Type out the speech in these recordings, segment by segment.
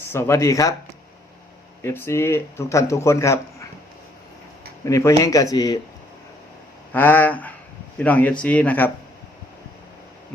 สวัสดีครับ FC ทุกท่านทุกคนครับวันนี้พ่อเฮงกะจีพาพี่น้อง FC นะครับ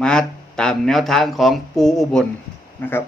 มาตามแนวทางของปูอุบลนะครับ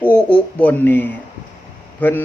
ปูอุบลนี่เพิ่น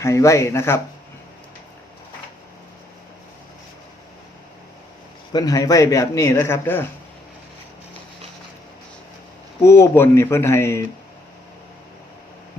ให้ไว้นะครับ เพิ่นให้ไว้แบบนี้นะครับเด้อปูอุบลนี่เพิ่นให้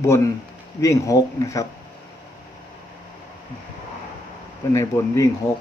บนวิ่งหกนะครับเพื่อนให้บนวิ่งหก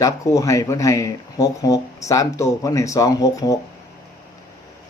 จับคู่ให้เพื่อนให้หกหกสามตัวเพื่อนให้สองหกหก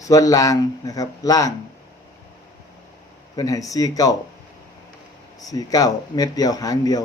ส่วนล่างนะครับล่าง เพื่อนให้สี่เก้าสี่เก้าเม็ดเดียวหางเดียว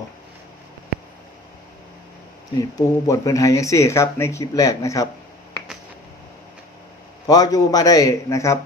นี่ปูบนเพื่อนให้ยังสี่ครับ ในคลิปแรกนะครับพออยู่มาได้นะครับ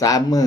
สามมือ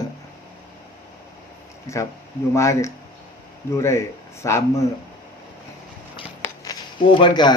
นะครับ อยู่มาจะอยู่ได้สามมือปูเพิ่นก็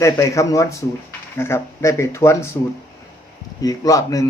ได้ไปคำนวณสูตรนะครับ ได้ไปทวนสูตรอีกรอบหนึ่ง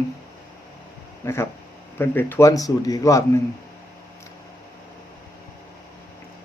นะครับ เพิ่นไปทวนสูตรอีกรอบหนึ่ง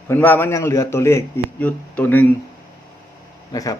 เพิ่นว่ามันยังเหลือตัวเลขอีกยุดตัวหนึ่งนะครับ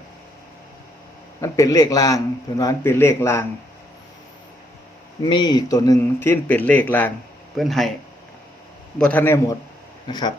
มันเป็นเลขลางเพิ่นว่ามันเป็นเลขลาง มีอีกตัวหนึ่งที่เป็นเลขลาง พิ่นให้บ่ทันได้หมดนะครับ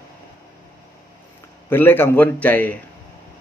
เพิ่นเลยกังวลใจ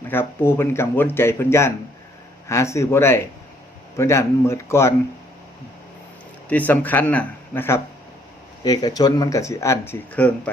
นะครับ ปูเพิ่นกังวลใจเพิ่นย่าน หาซื้อบ่ได้เพิ่นย่านมันหมดก่อน ที่สำคัญน่ะนะครับ เอกชนมันก็สิอั้นสิเครื่องไป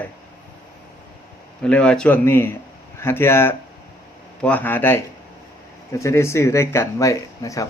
เพิ่นเลยว่าช่วงนี้หาเทียพอหาได้ก็จะได้ซื้อได้กันไว้นะครับ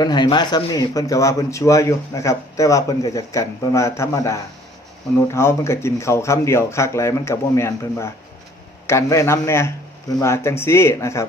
พิ่นให้มาซ้ำนี่เพิ่นก็ว่าเพิ่นชัวอยู่นะครับ แต่ว่าเพิ่นก็จะกันเพิ่นว่าธรรมดา มนุษย์เฮามันก็กินเข้าวคำเดียวคักหลายมันก็บ่แมนเพิ่นว่า กันไว้น้ำแน่เพิ่นว่าจังซี่นะครับ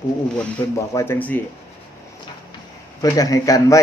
ปูอุบลเพิ่นบอกว่าจังซี่ เพิ่นอยากให้กันไว้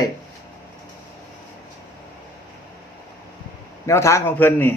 แนวทางของเพิ่นนี่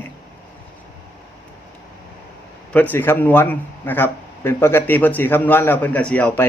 เพิ่นสิคำนวณนะครับ เป็นปกติเพิ่นสิคำนวณแล้วเพิ่นก็สิเอาไป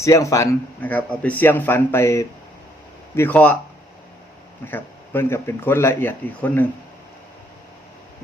เสี่ยงฝันนะครับ เอาไปเสี่ยงฝันไปวิเคราะห์นะครับเพิ่นก็เป็นคนละเอียดอีกคนหนึ่ง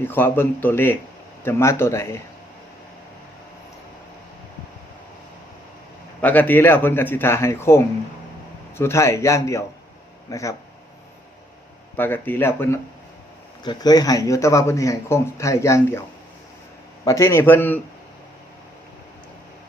วิเคราะห์เบิ่งตัวเลขจะมาตัวใดปกติแล้วเพิ่นก็สิทาให้โค้งสุดท้ายย่างเดียวนะครับ ปกติแล้วเพิ่นก็เคยให้อยู่แต่ว่าเพิ่นสิให้โค้งสุดท้ายย่างเดียวประเทศนี้เพิ่น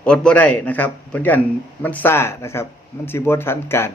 อดบ่ได้นะครับเพิ่นยันมันซ่านะครับ มันสิบ่ทันการ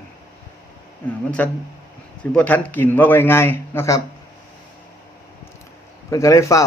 เอ่อมันสันสิบ่ทันกินว่าไว้ไงนะครับเพิ่นก็เลยเฝ้า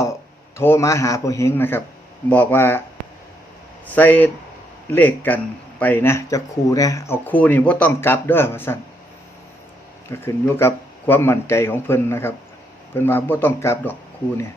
โทรมาหาพ่อเฮงนะครับ บอกว่าใส่เลขกันไปนะจะคูนะเอาคูนี่บ่ต้องกลับเด้อว่าซั่นก็ขึ้นอยู่กับความมั่นใจของเพิ่นนะครับ เพิ่นว่าบ่ต้องกลับดอกคูเนี่ย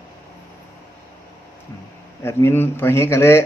แอดมินพ่อเฮงก็เลย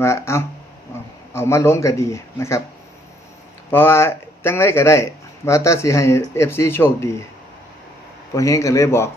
ว่าเอาเอามาลงก็ดีนะครับ เพราะว่าจังไรก็ได้ว่าตาสิให้เอฟซีโชคดีพอเฮงก็เลยบอก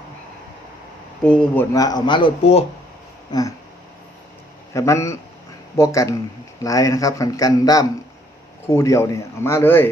ปูบลว่าเอามาโลดปูอ่าแต่มันบวกันหลายนะครับขันกันด้ามคู่เดียวเนี่ยเอามาเลย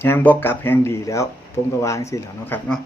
แหงบอกกลับแหงดีแล้ว ผมก็วางสิแล้วนะครับเนาะ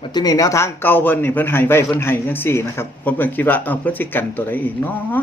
มันจะมีแนวทางเก่าเพิ่นนี่เพิ่นให้ไว้เพิ่นให้จังซี่นะครับ ผมก็คิดว่าเออเพิ่นสิกันตัวใดอีกเนาะ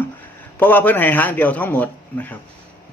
เพราะว่าเพิ่นให้หางเดียวทั้งหมดนะครับ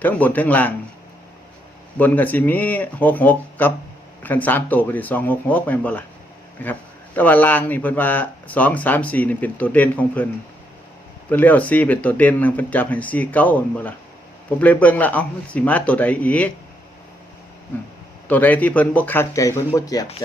ทั้งบนทั้งล่าง บนก็สิมี66กับคัน3ตัวก็สิ266แม่นบ่ล่ะนะครับ แต่ว่าล่างนี่เพิ่นว่า2 3 4นี่เป็นตัวเด่นของเพิ่นเพิ่นเรียว่า4เป็นตัวเด่นนะเพิ่นจับให้4 9แม่นบ่ล่ะผมเลยเบิ่งล้วเอ้ามันสิมาตัวใดอีกตัวใดที่เพิ่นบ่คักใจเพิ่นบ่แจบใจ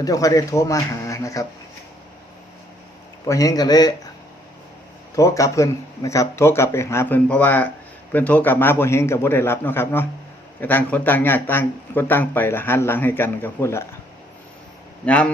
พิ่นเจ้าค่อยได้โทรมาหานะครับพอเฮงกันเลยโทรกลับเพิ่นนะครับ โทรกลับไปหาเพิ่นเพราะว่าเพิ่นโทรกลับมาพอเฮงกับบ่ได้รับเนาะครับเนาะก็ต่างคนต่างยากต่างคนต่างไปละหันหลังให้กันก็พูดละยาม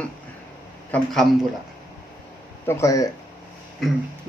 ค่ำพูดละต้องคอย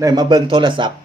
ได้มาเบิ่งโทรศัพท์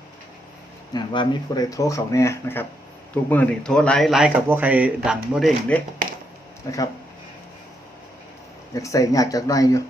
ว่ามีผู้ใดโทรเขาแน่นะครับ ทุกมือนี่โทรหลายหลายกับพวกใครดังบ่เด้งเด้นะครับ อยากใส่ยากจากน้อยอยู่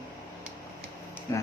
นะ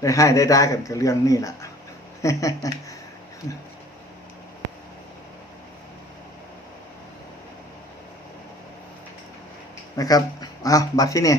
ได้ให้ได้ได้กันกับเรื่องนี่แหละนะครับอ้าบัตรที่นี่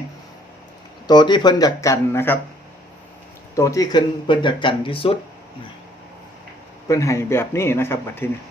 ตัวที่เพิ่นจากกันนะครับ ตัวที่เพิ่นเพิ่นจากกันที่สุด เพิ่นให้แบบนี้นะครับ บัตรที่นี่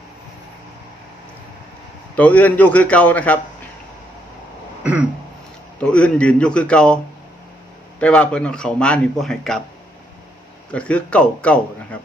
ตัวเอือนอยู่คือเก่านะครับ ตัวอื่นยืนอยู่คือเก่าแต่ว่าเพิ่นเอาเขามานี่บ่ให้กลับ ก็คือเก่าเก่านะครับ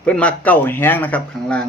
เพิ่นมาเก่าแห้งนะครับข้างล่าง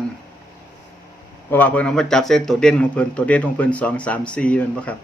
เพราะว่าเพิ่นเอามาจับเส้นตัวเด่นของเพิ่นตัวเด่นของเพิ่นสองสามสี่แมันบ่ครับ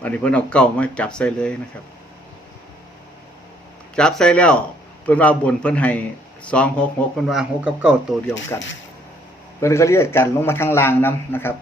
อันนี้เพิ่นเอาเก่ามาจับใส่เลยนะครับ จับใส่แล้ว เพิ่นว่าบนเพิ่นให้สองหกหกเพิ่นว่าหกกับเก้าตัวเดียวกัน เพิ่นก็เรียกกันลงมาทางล่างนํนะครับ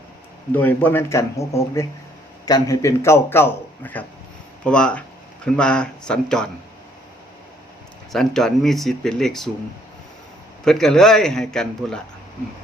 โดยบ่แม่นกันหกหกเด้กันให้เป็นเก้าเก้านะครับ เพราะว่าเพิ่นว่าสัญจร สัญจรมีสิทธิ์เป็นเลขสูง เพิ่นก็เลยให้กันพุ่นละ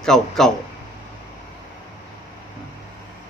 เก้าเก้า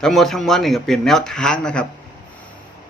ทั้งหมดทั้งมวลนี่ก็เป็นแนวทางนะครับ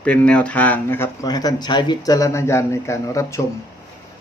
เป็นแนวทางนะครับขอให้ท่านใช้วิจารณญาณในการรับชม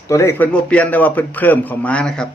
ตัวเลขเพิ่นบ่เปลี่ยนแต่ว่าเพิ่นเพิ่มเข้ามานะครับ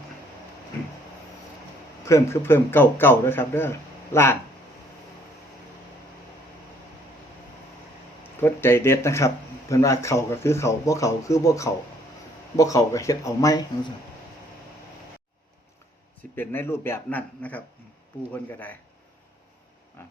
เพิ่มคือเพิ่มเก้าเก้าด้วยครับเด้อล่าง กดใจเด็ดนะครับ เพิ่นว่าเข่าก็คือเข่าบ่เข่าคือบ่เข่าบ่เข่าก็เฮ็ดเอาไหมว่าซั่นสิเป็นในรูปแบบนั้นนะครับ ปูเพิ่นก็ได้อะ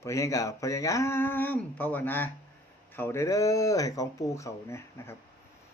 พอเห็นก็พยายามภาวนาเขาได้เด้อให้ของปูเขาเนี่ยนะครับ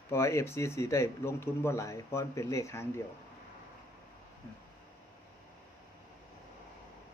เพราะว่า FC สีได้ลงทุนบ่หลายเพราะมันเป็นเลขหางเดียว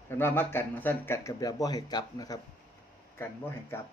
กันว่ามักกันมาสั้นกัดกับแบบบ่ให้กลับนะครับ กันบ่ให้กลับ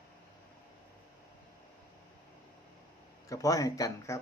ก็เพาะให้กันครับ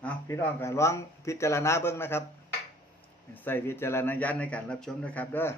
เอาพี่น้องก็ลองพิจารณาเบิ่งนะครับใส่วิจารณาญาณในการรับชมนะครับเด้อ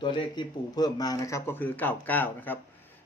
ตัวเลขที่ปู่เพิ่มมานะครับก็คือ 99 นะครับ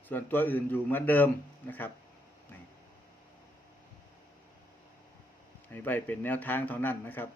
ส่วนตัวอื่นอยู่เหมือนเดิมนะครับให้ใบเป็นแนวทางเท่านั้นนะครับ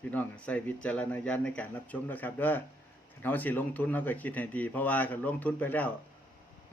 พี่น้องใส่วิจารณญาณในการรับชมนะครับเด้อ เขาสิลงทุนเราก็คิดให้ดี เพราะว่าคันลงทุนไปแล้ว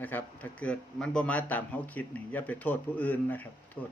นะครับ ถ้าเกิดมันบ่มาตามเขาคิดนี่อย่าไปโทษผู้อื่นนะครับ โทษ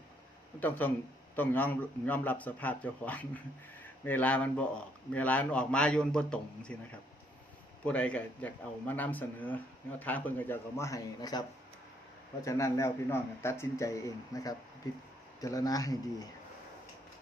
ต้องต้องต้องยอมยอมรับสภาพเจ้าของเวลามันบ่ออก เวลามันออกมาโยนบ่ตรงสินะครับ ผู้ใดก็อยากเอามานำเสนอแนวทางเพิ่นก็จะเอามาให้นะครับ เพราะฉะนั้นแล้วพี่น้องตัดสินใจเองนะครับ พิจารณาให้ดี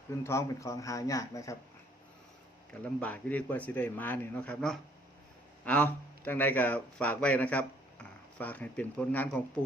ขึ้นท้องเป็นของหายากนะครับก็ลำบากที่ดีกว่าสิได้มาเนี่เนะครับเนาะ เอาจังใดก็ฝากไว้นะครับ ฝากให้เป็นผลงานของปู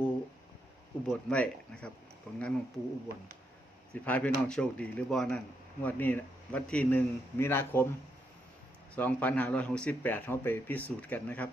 อุบลไว้นะครับ ผลงานของปูอุบล สิพายพี่น้องโชคดีหรือบ่นั่นงวดนี้วันที่หนึ่งมีนาคม2568เขาไปพิสูจน์กันนะครับ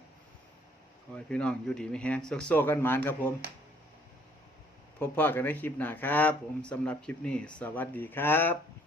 ขอให้พี่น้องอยู่ดีไม่แห้งโซกๆกันหมานครับผม พบพ่อกันในคลิปหน้าครับ ผมสำหรับคลิปนี้ สวัสดีครับ